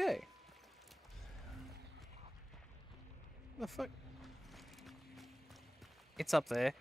Okay. The fuck? It's up there.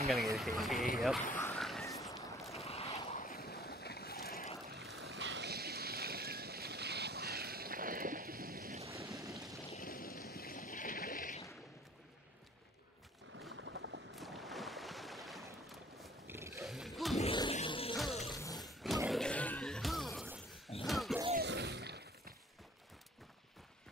I'm gonna get hit here, yep.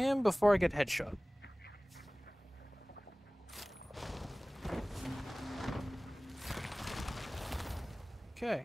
And before I get headshot. Okay.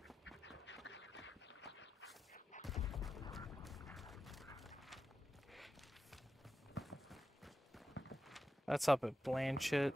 That's up at Blanchett.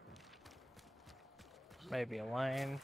Maybe a lane.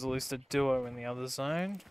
There's at least a duo in the other zone.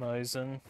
Mosin.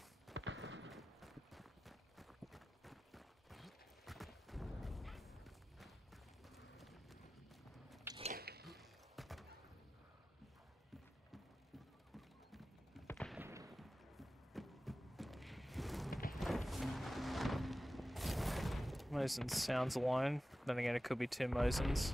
Mosin sounds alone. Then again, it could be two Mosins.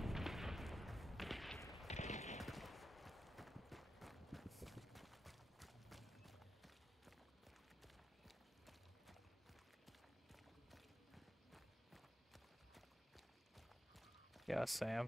Yeah, Sam.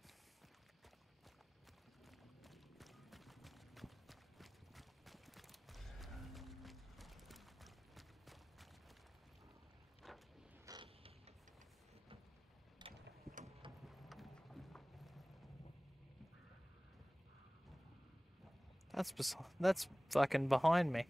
That's that's fucking behind me.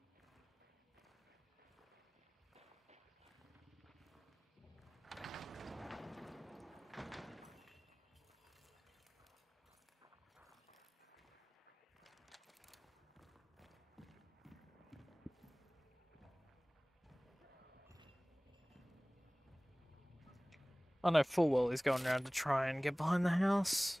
Oh, I know full well he's going around to try and get behind the house.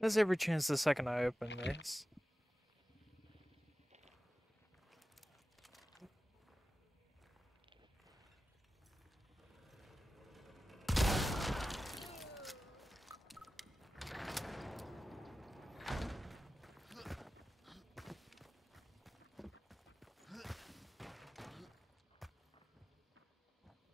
There's every chance the second I open this.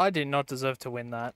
I did not deserve to win that.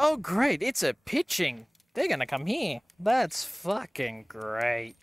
Oh, great. It's a pitching. They're going to come here. That's fucking great.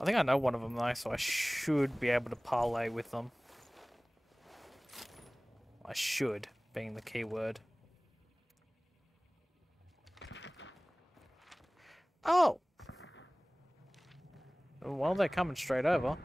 I think I know one of them, though, so I should be able to parlay with them. I should, being the key word. Oh! Well, they're coming straight over.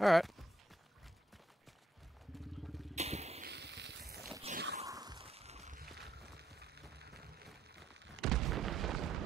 Alright.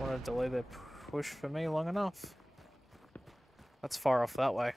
Want to delay their push for me long enough. That's far off that way.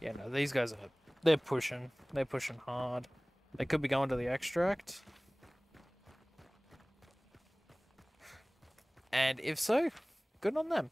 Yeah, no, these guys are... They're pushing. They're pushing hard. They could be going to the extract. And if so, good on them.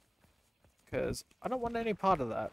Because I don't want any part of that.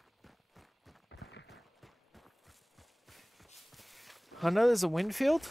I know there's a Winfield.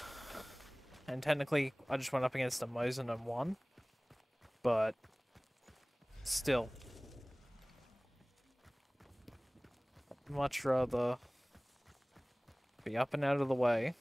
And technically, I just went up against a Mosin and won. But, still. Much rather be up and out of the way.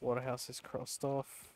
Slaughterhouse is crossed off.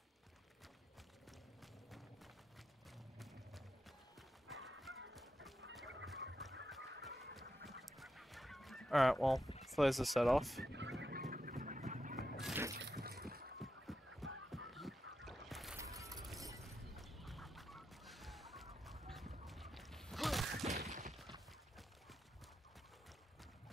Alright, well, those set off.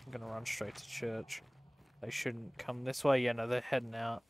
I'm gonna run straight to church. They shouldn't come this way. Yeah, no, they're heading out.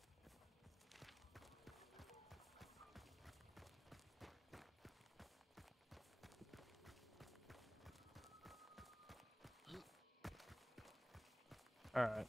Alright.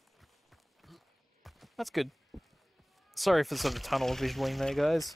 That's good. Sorry for sort of tunnel visualing there, guys.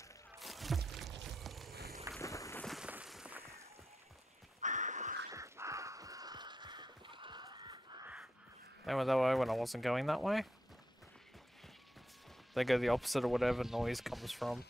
They went that way when I wasn't going that way. They go the opposite of whatever noise comes from.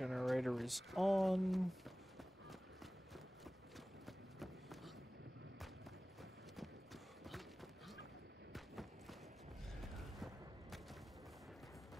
Generator is on.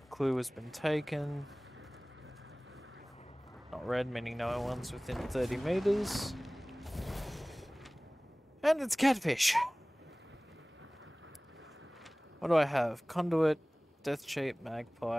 Clue has been taken. Not red, meaning no one's within 30 meters. And it's catfish. What do I have? Conduit, Death shape, Magpie,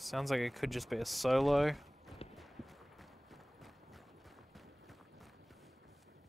Sounds like it could just be a solo.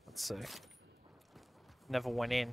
Let's see. Never went in.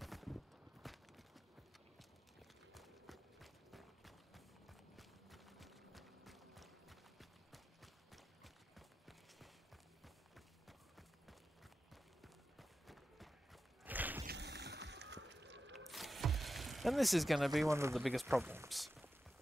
And this is going to be one of the biggest problems.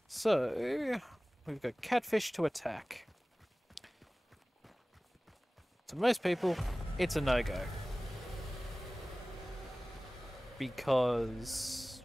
So, We've got catfish to attack. To most people, it's a no-go. Because,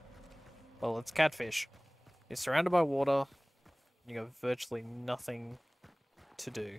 well, it's catfish. You're surrounded by water, you got virtually nothing to do.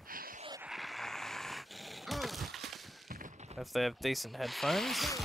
If they have decent headphones,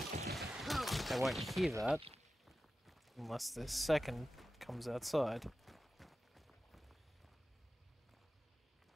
they won't hear that unless the second comes outside.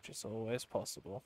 Is always possible.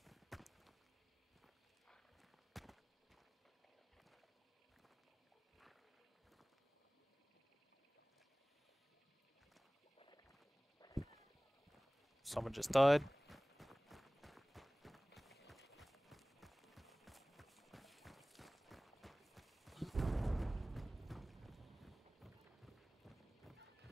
Someone just died.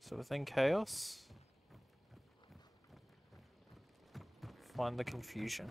So within chaos, find the confusion.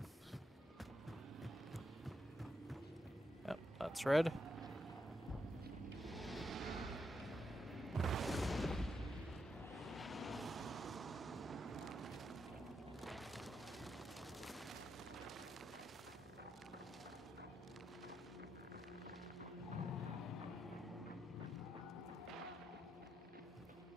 Yep, that's red.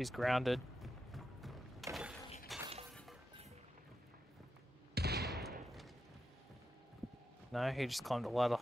He's grounded. No, he just climbed a ladder.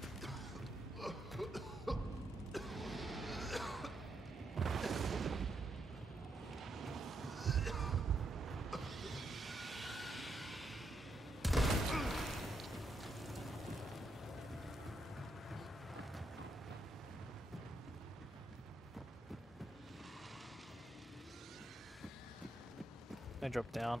I drop down.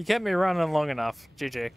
You kept me running long enough. GG.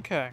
Okay.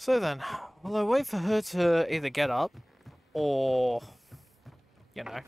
So then, will I wait for her to either get up or, you know,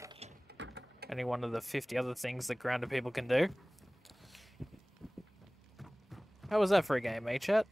any one of the 50 other things that grounded people can do? How was that for a game, eh, chat?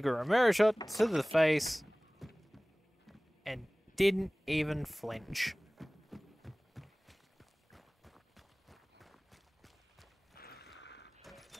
Took a Romero shot to the face and didn't even flinch.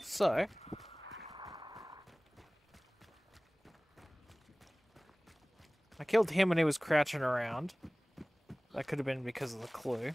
So, I killed him when he was crouching around. That could have been because of the clue.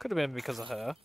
Could have been because of her.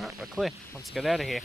Alright, we're clear. Let's get out of here.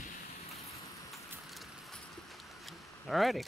Alrighty.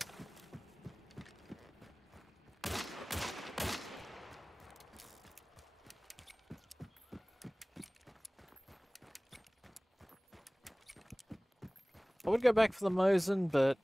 I would go back for the Mosin, but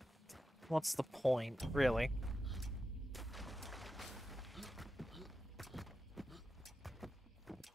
what's the point, really?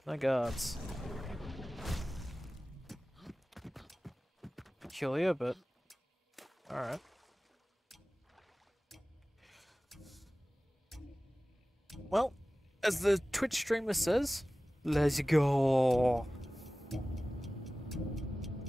No guards. Peculiar, but alright. Well, as the Twitch streamer says, let's go.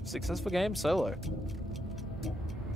Successful game solo.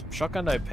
Shotgun OP.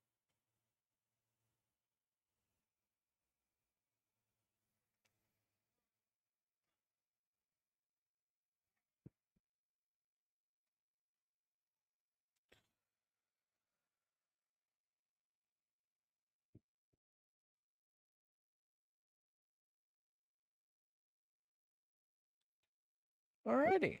Alrighty.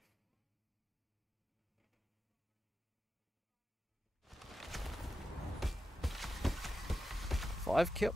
Five kill.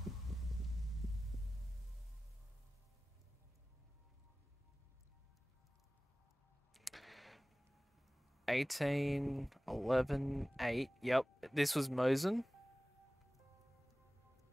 Eighteen, eleven, eight. Yep, this was Mosin.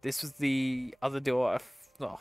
This was the other door. Oh,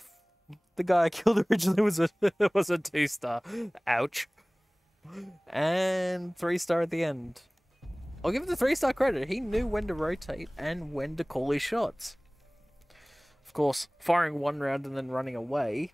the guy I killed originally was a was a two star. Ouch. And three star at the end. I'll give him the three star credit. He knew when to rotate and when to call his shots. Of course, firing one round and then running away.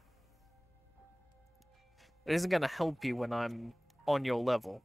It isn't going to help you when I'm on your level.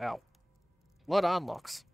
Wow. A lot of unlocks.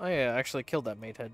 Oh yeah, I actually killed that meathead.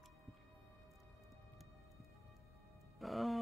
Um...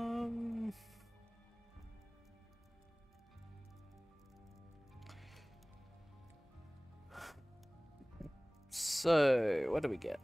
So, what do we get?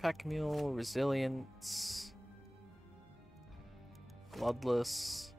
Pack mule, resilience, bloodless.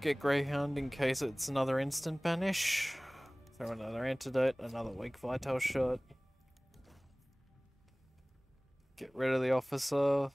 Get Greyhound in case it's another instant banish. Throw another antidote, another weak vital shot. Get rid of the officer.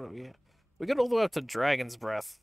What we at? We got all the way up to Dragon's Breath.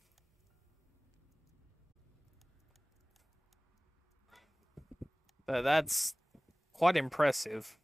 Uh, that's quite impressive.